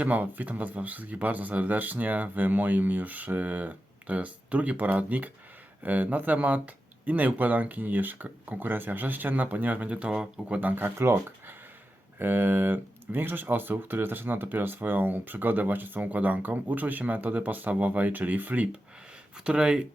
Siema, witam was wszystkich bardzo serdecznie w moim już, y, to jest drugi poradnik y, na temat innej układanki niż konkurencja sześcienna, ponieważ będzie to układanka clock. Y, Większość osób, które zaczyna dopiero swoją przygodę właśnie z tą układanką, uczą się metody podstawowej, czyli flip, w której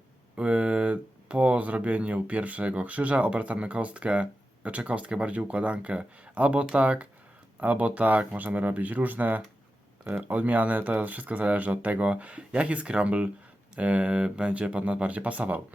po zrobieniu pierwszego krzyża obracamy kostkę, czy kostkę bardziej układankę albo tak, albo tak, możemy robić różne e, odmiany, to wszystko zależy od tego, jaki scramble e, będzie pod nas bardziej pasował.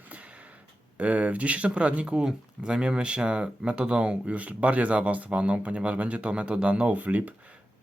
E, W dzisiejszym poradniku zajmiemy się metodą już bardziej zaawansowaną, ponieważ będzie to metoda no flip,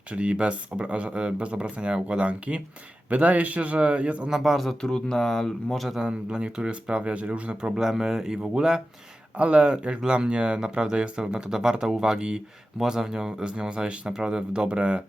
czyli bez, obra- bez obracania układanki. Wydaje się, że jest ona bardzo trudna, może ten dla niektórych sprawiać różne problemy i w ogóle, ale jak dla mnie naprawdę jest to metoda warta uwagi, można z nią zajść naprawdę w dobre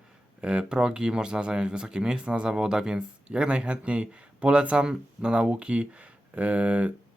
progi, można zająć wysokie miejsce na zawodach, więc jak najchętniej polecam do nauki e,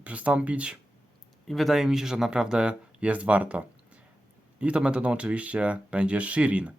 przystąpić i wydaje mi się, że naprawdę jest warto. I tą metodą oczywiście będzie Shirin.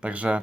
Także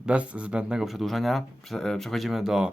bez zbędnego przedłużenia prze, e, przechodzimy do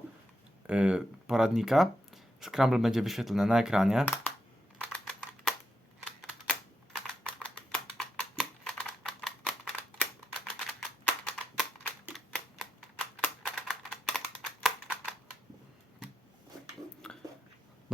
e, poradnika. Scramble będzie wyświetlony na ekranie.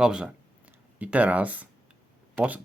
Dobrze. I teraz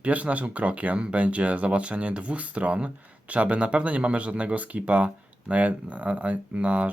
pierwszym naszym krokiem będzie zobaczenie dwóch stron, czy aby na pewno nie mamy żadnego skipa na, na, na,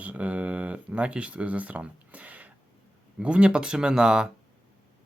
yy, na jakiejś ze stron. Głównie patrzymy na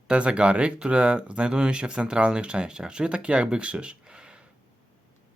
te zegary, które znajdują się w centralnych częściach, czyli takie jakby krzyż.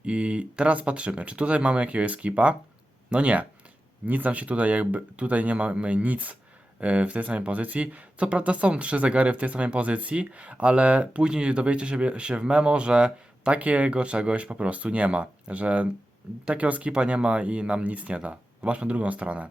I teraz patrzymy, czy tutaj mamy jakiegoś skipa? No nie. Nic nam się tutaj jakby, tutaj nie mamy nic w tej samej pozycji. Co prawda są trzy zegary w tej samej pozycji, ale później dowiecie się, się w memo, że takiego czegoś po prostu nie ma. Że takiego skipa nie ma i nam nic nie da. Zobaczmy drugą stronę.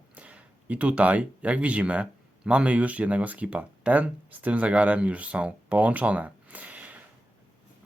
I tutaj, jak widzimy, mamy już jednego skipa. Ten z tym zegarem już są połączone.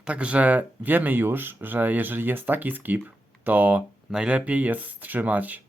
Także wiemy już, że jeżeli jest taki skip, to najlepiej jest wstrzymać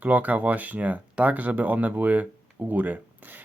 kloka właśnie tak, żeby one były u góry.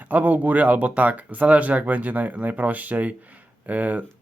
Albo u góry, albo tak. Zależy jak będzie naj, najprościej.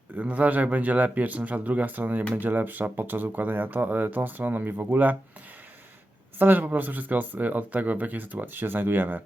Yy, zależy jak będzie lepiej, czy na przykład druga strona nie będzie lepsza podczas układania to, yy, tą stroną i w ogóle. Zależy po prostu wszystko z, yy, od tego, w jakiej sytuacji się znajdujemy.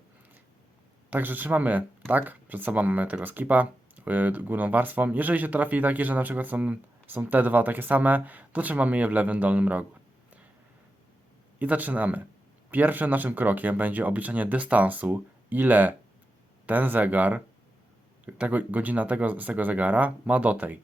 Także trzymamy tak, przed sobą mamy tego skipa yy, górną warstwą. Jeżeli się trafi takie, że na przykład są, są te dwa takie same, to trzymamy je w lewym dolnym rogu. I zaczynamy. Pierwszym naszym krokiem będzie obliczenie dystansu, ile ten zegar, tego, godzina tego, z tego zegara ma do tej.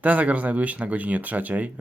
Ten zegar znajduje się na godzinie trzeciej, y,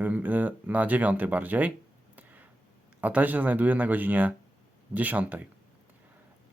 na dziewiątej bardziej, a ten się znajduje na godzinie dziesiątej.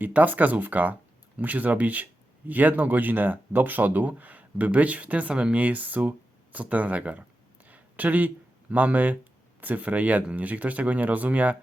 I ta wskazówka musi zrobić jedną godzinę do przodu, by być w tym samym miejscu co ten zegar. Czyli mamy cyfrę 1. Jeżeli ktoś tego nie rozumie,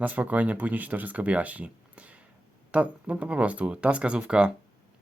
na spokojnie później ci to wszystko wyjaśni. Ta, no po prostu ta wskazówka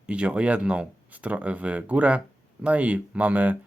idzie o jedną w górę, no i mamy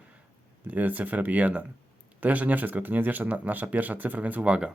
e, cyfrę 1. To jeszcze nie wszystko, to nie jest jeszcze na, nasza pierwsza cyfra, więc uwaga.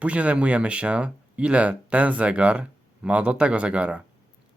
Później zajmujemy się, ile ten zegar ma do tego zegara.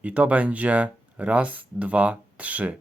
I to będzie raz, dwa, trzy.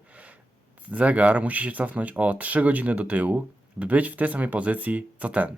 Zegar musi się cofnąć o 3 godziny do tyłu, by być w tej samej pozycji co ten.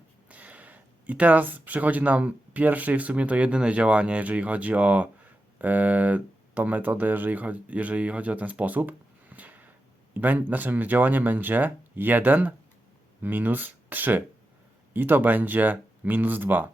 I teraz przychodzi nam pierwsze i w sumie to jedyne działanie, jeżeli chodzi o e, tą metodę, jeżeli chodzi, jeżeli chodzi o ten sposób. I bę- naszym będzie 1 minus 3. I to będzie minus 2.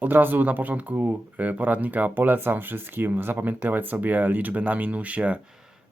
Od razu na początku e, poradnika polecam wszystkim zapamiętywać sobie liczby na minusie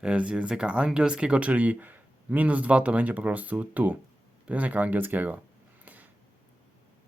e, z języka angielskiego, czyli minus 2 to będzie po prostu tu, z języka angielskiego.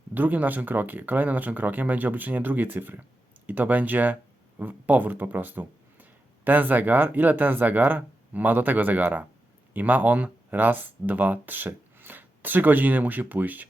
Drugim naszym krokiem, kolejnym naszym krokiem będzie obliczenie drugiej cyfry. I to będzie powrót po prostu. Ten zegar, ile ten zegar ma do tego zegara? I ma on raz, dwa, trzy. Trzy godziny musi pójść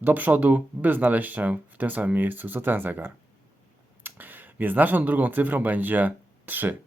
do przodu, by znaleźć się w tym samym miejscu co ten zegar. Więc naszą drugą cyfrą będzie 3.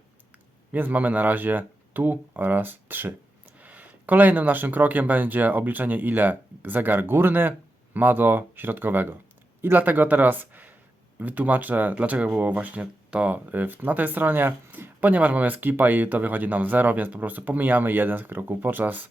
Więc mamy na razie tu oraz 3. Kolejnym naszym krokiem będzie obliczenie ile zegar górny ma do środkowego. I dlatego teraz wytłumaczę, dlaczego było właśnie to y, na tej stronie. Ponieważ mamy skipa i to wychodzi nam 0, więc po prostu pomijamy jeden z kroków podczas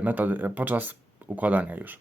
y, metody, podczas układania już.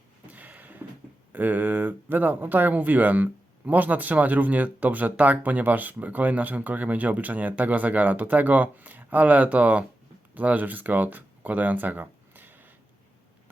Wiadomo, no tak jak mówiłem, można trzymać równie dobrze tak, ponieważ kolejnym naszym krokiem będzie obliczenie tego zegara do tego, ale to zależy wszystko od układającego.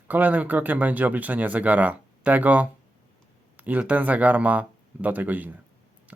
Kolejnym krokiem będzie obliczenie zegara tego, ile ten zegar ma do tej godziny.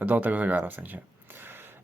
Do tego zegara w sensie.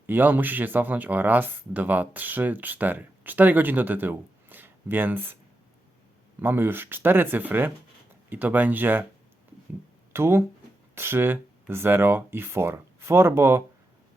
I on musi się cofnąć o raz, dwa, trzy, cztery. Cztery godziny do tyłu. Więc mamy już cztery cyfry i to będzie tu 3, 0 i 4. 4, bo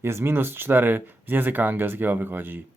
jest minus 4, z języka angielskiego wychodzi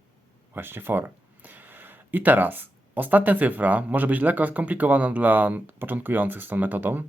właśnie 4. I teraz, ostatnia cyfra może być lekko skomplikowana dla początkujących z tą metodą,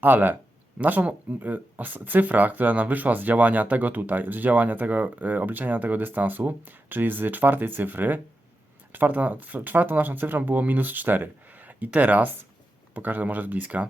ale naszą y, cyfra, która nam wyszła z działania tego tutaj, z działania tego, y, obliczenia tego dystansu, czyli z czwartej cyfry, czwarta, czwartą naszą cyfrą było minus 4. I teraz, pokażę może z bliska,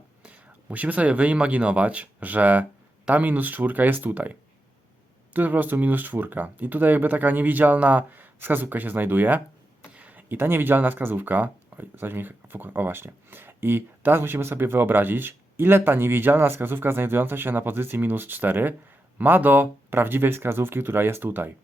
Musimy sobie wyimaginować, że ta minus czwórka jest tutaj. Tu jest po prostu minus czwórka. I tutaj jakby taka niewidzialna wskazówka się znajduje. I ta niewidzialna wskazówka. Zaś mi. O właśnie. I teraz musimy sobie wyobrazić, ile ta niewidzialna wskazówka znajdująca się na pozycji minus 4 ma do prawdziwej wskazówki, która jest tutaj.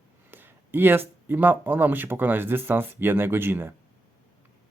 I jest, i ma, ona musi pokonać dystans jednej godziny.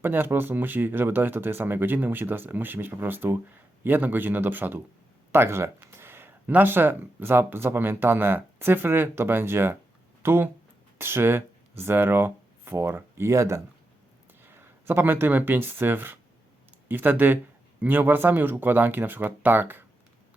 Ponieważ po prostu musi, żeby dojść do tej samej godziny, musi, dos- musi mieć po prostu jedną godzinę do przodu. Także nasze za, zapamiętane cyfry to będzie tu 3, 0, 4 i 1. Zapamiętujmy 5 cyfr i wtedy nie obracamy już układanki na przykład tak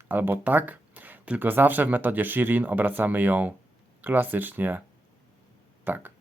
albo tak, tylko zawsze w metodzie Shirin obracamy ją klasycznie tak.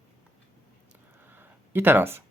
I teraz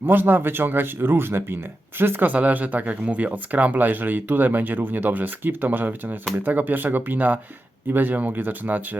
można wyciągać różne piny. Wszystko zależy, tak jak mówię, od scrambla. Jeżeli tutaj będzie równie dobrze skip, to możemy wyciągnąć sobie tego pierwszego pina i będziemy mogli zaczynać e,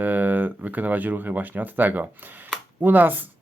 wykonywać ruchy właśnie od tego. U nas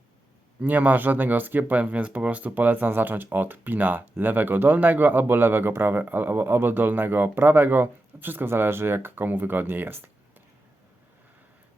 nie ma żadnego skipa, więc po prostu polecam zacząć od pina lewego dolnego albo lewego prawe, albo, albo dolnego prawego. Wszystko zależy, jak komu wygodniej jest.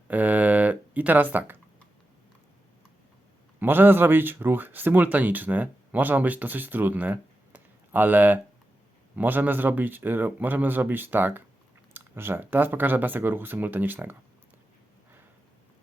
Yy, I teraz tak. Możemy zrobić ruch symultaniczny. Może on być dosyć trudny, ale możemy zrobić, y, możemy zrobić tak, że teraz pokażę bez tego ruchu symultanicznego.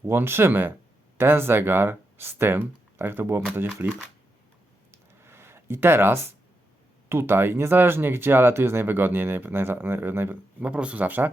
Łączymy ten zegar z tym, tak jak to było w metodzie flip. I teraz tutaj, niezależnie gdzie, ale tu jest najwygodniej, naj, naj, naj, no po prostu zawsze,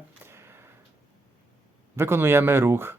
wykonujemy ruch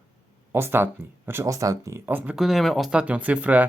ostatni, znaczy ostatni. O, wykonujemy ostatnią cyfrę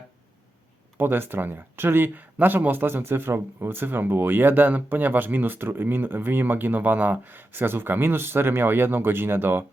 po tej stronie. Czyli naszą ostatnią cyfrą, cyfrą było 1, ponieważ minus, min, wyimaginowana wskazówka minus 4 miała 1 godzinę do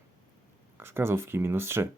wskazówki minus 3.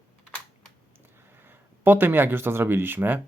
Po tym jak już to zrobiliśmy,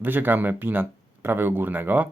wyciągamy pina prawego górnego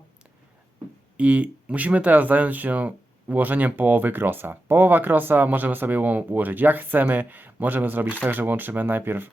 i musimy teraz zająć się ułożeniem połowy krosa. Połowa krosa możemy sobie ułożyć jak chcemy. Możemy zrobić tak, że łączymy najpierw.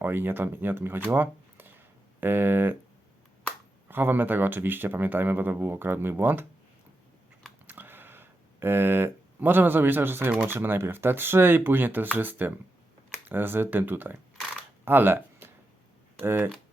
Oj, nie, to, nie o to mi chodziło. Yy... Chowamy tego oczywiście, pamiętajmy, bo to był mój błąd. Yy... Możemy zrobić tak, że sobie łączymy najpierw te trzy i później te trzy z tym. Z tym tutaj. Ale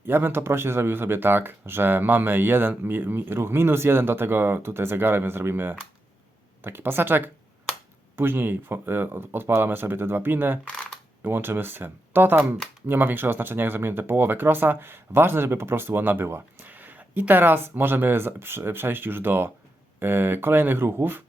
ja bym to prościej zrobił sobie tak, że mamy jeden, ruch minus jeden do tego tutaj zegara, więc zrobimy taki paseczek. Później y, od- odpalamy sobie te dwa piny i łączymy z tym. To tam nie ma większego znaczenia, jak zrobimy tę połowę krosa. Ważne, żeby po prostu ona była. I teraz możemy przejść już do y, kolejnych ruchów.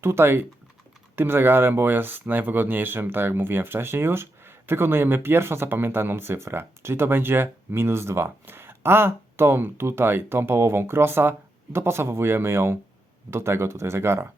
Tutaj tym zegarem, bo jest najwygodniejszym, tak jak mówiłem wcześniej już, wykonujemy pierwszą zapamiętaną cyfrę, czyli to będzie minus 2. A tą tutaj, tą połową krosa dopasowujemy ją do tego tutaj zegara.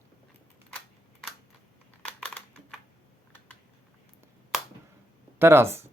Teraz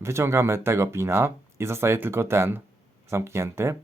wyciągamy tego pina i zostaje tylko ten zamknięty.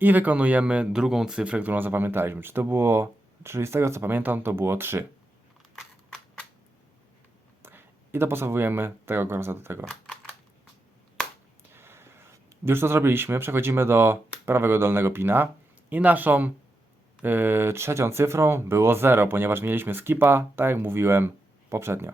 I wykonujemy drugą cyfrę, którą zapamiętaliśmy. Czy to było, czyli z tego co pamiętam, to było 3. I dopasowujemy tego krosa do tego. Już to zrobiliśmy, przechodzimy do prawego dolnego pina i naszą yy, trzecią cyfrą było 0, ponieważ mieliśmy skipa, tak jak mówiłem poprzednio.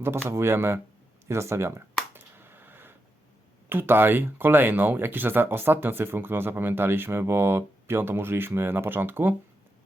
Dopasowujemy i zostawiamy. Tutaj kolejną, jak i ostatnią cyfrą, którą zapamiętaliśmy, bo piątą użyliśmy na początku,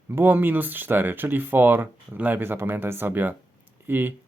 było minus 4, czyli for, lepiej zapamiętać sobie i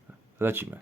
lecimy.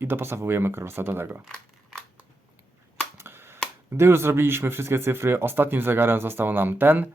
I dopasowujemy crossa do tego. Gdy już zrobiliśmy wszystkie cyfry, ostatnim zegarem został nam ten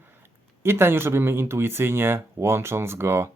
i ten już robimy intuicyjnie, łącząc go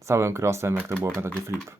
całym crossem, jak to było w metodzie flip.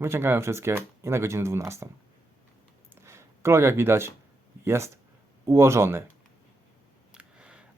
Wyciągałem wszystkie i na godzinę 12. Kolor, jak widać, jest ułożony.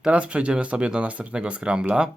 Teraz przejdziemy sobie do następnego scrambla,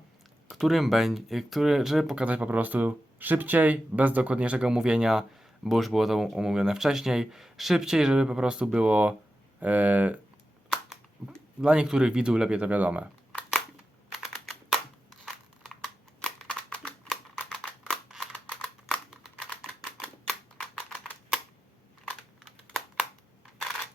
którym będzie, który, żeby pokazać po prostu szybciej, bez dokładniejszego mówienia, bo już było to omówione wcześniej, szybciej, żeby po prostu było e, dla niektórych widzów lepiej to wiadome.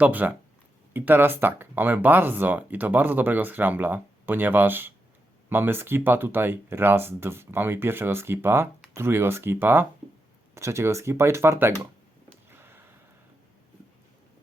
Dobrze. I teraz tak, mamy bardzo i to bardzo dobrego scrambla, ponieważ mamy skipa tutaj raz, mamy pierwszego skipa, drugiego skipa, trzeciego skipa i czwartego.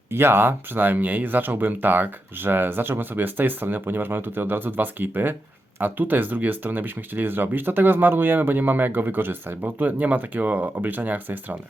Ja przynajmniej zacząłbym tak, że zacząłbym sobie z tej strony, ponieważ mamy tutaj od razu dwa skipy, a tutaj z drugiej strony byśmy chcieli zrobić, to tego zmarnujemy, bo nie mamy jak go wykorzystać, bo tu nie ma takiego obliczenia jak z tej strony.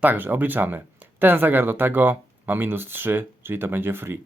Także obliczamy. Ten zegar do tego ma minus 3, czyli to będzie free.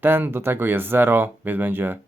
Ten do tego jest 0, więc będzie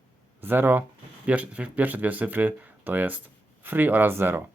0. Pierwsze, pierwsze dwie cyfry to jest free oraz 0.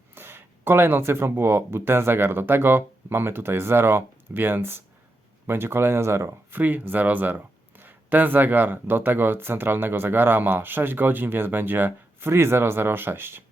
Kolejną cyfrą było, był ten zegar do tego. Mamy tutaj 0, więc będzie kolejne 0. Free 0, 0. Ten zegar do tego centralnego zegara ma 6 godzin, więc będzie free 006.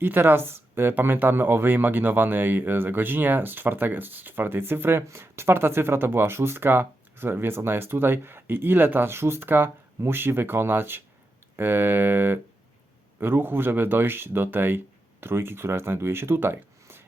I teraz pamiętamy o wyimaginowanej y, godzinie z, czwartego, z czwartej cyfry. Czwarta cyfra to była szóstka, więc ona jest tutaj. I ile ta szóstka musi wykonać y, ruchów, żeby dojść do tej trójki, która znajduje się tutaj.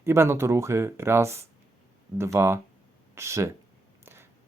I będą to ruchy raz, dwa, trzy.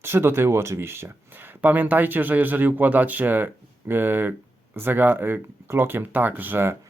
Trzy do tyłu oczywiście. Pamiętajcie, że jeżeli układacie y, zega- y, klokiem tak, że e,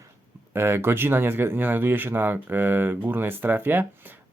godzina nie, nie znajduje się na e, górnej strefie,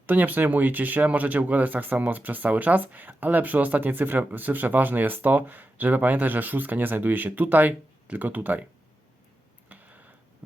to nie przejmujcie się, możecie układać tak samo przez cały czas, ale przy ostatniej cyfrze, cyfrze ważne jest to, żeby pamiętać, że szóstka nie znajduje się tutaj, tylko tutaj.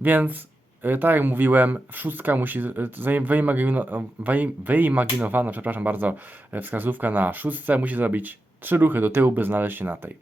Więc, e, tak jak mówiłem, szóstka musi, e, wyimagino, wyim- wyimaginowana, przepraszam bardzo, e, wskazówka na szóstce musi zrobić trzy ruchy do tyłu, by znaleźć się na tej.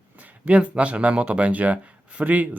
Więc nasze memo to będzie free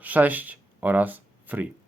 006 oraz free.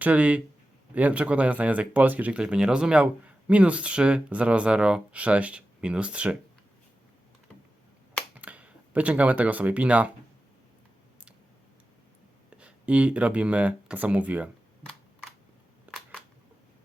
Czyli przekładając na język polski, jeżeli ktoś by nie rozumiał, minus 3, 0, 6, minus 3. Wyciągamy tego sobie pina i robimy to, co mówiłem.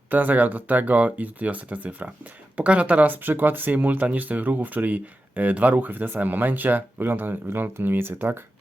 Ten zegar do tego i tutaj ostatnia cyfra. Pokażę teraz przykład simultanicznych ruchów, czyli y, dwa ruchy w tym samym momencie. Wygląda, wygląda to mniej więcej tak.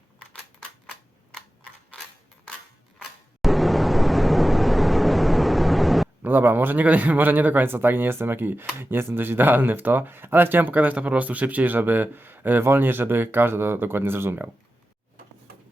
Dobra, może nie, może nie do końca tak, nie jestem, jaki, nie jestem dość idealny w to, ale chciałem pokazać to po prostu szybciej, żeby e, wolniej, żeby każdy to dokładnie zrozumiał.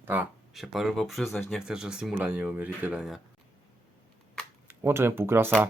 A, się parował przyznać, nie chcesz, że simula nie umiesz i tyle, nie? Łączymy półkrosa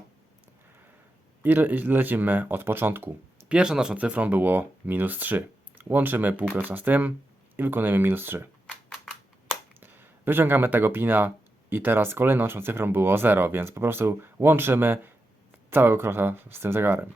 i lecimy od początku. Pierwszą naszą cyfrą było minus 3. Łączymy półkrosa z tym i wykonujemy minus 3. Wyciągamy tego pina i teraz kolejną naszą cyfrą było 0, więc po prostu łączymy całego krosa z tym zegarem.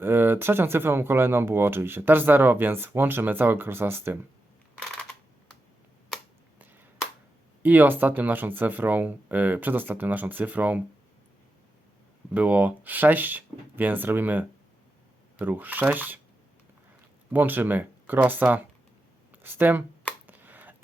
Yy, trzecią cyfrą kolejną było oczywiście też 0, więc łączymy całego krosa z tym. I ostatnią naszą cyfrą, yy, przedostatnią naszą cyfrą było 6, więc robimy ruch 6. Łączymy crossa z tym.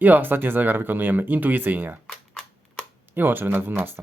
I ostatni zegar wykonujemy intuicyjnie. I łączymy na 12.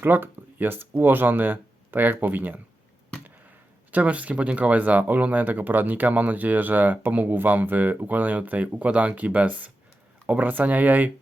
Clock jest ułożony tak jak powinien. Chciałbym wszystkim podziękować za oglądanie tego poradnika. Mam nadzieję, że pomógł Wam w układaniu tej układanki bez obracania jej.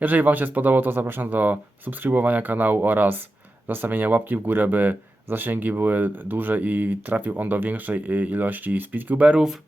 Jeżeli Wam się spodobało, to zapraszam do subskrybowania kanału oraz zostawienia łapki w górę, by zasięgi były duże i trafił on do większej y, ilości speedcuberów.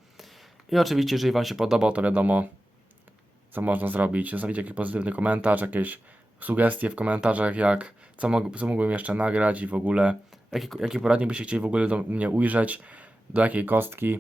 I oczywiście, jeżeli Wam się podobał, to wiadomo, co można zrobić. Zostawić jakiś pozytywny komentarz, jakieś sugestie w komentarzach, jak co, mog, co mógłbym jeszcze nagrać i w ogóle. Jaki, jaki poradnik byście chcieli w ogóle do mnie ujrzeć, do jakiej kostki.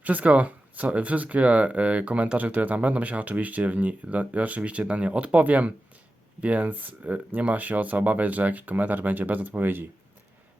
Wszystko, co, wszystkie y, komentarze, które tam będą, się oczywiście, w do, oczywiście na nie odpowiem, więc y, nie ma się o co obawiać, że jakiś komentarz będzie bez odpowiedzi.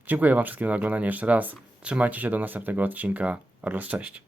Dziękuję Wam wszystkim za oglądanie jeszcze raz. Trzymajcie się do następnego odcinka oraz cześć.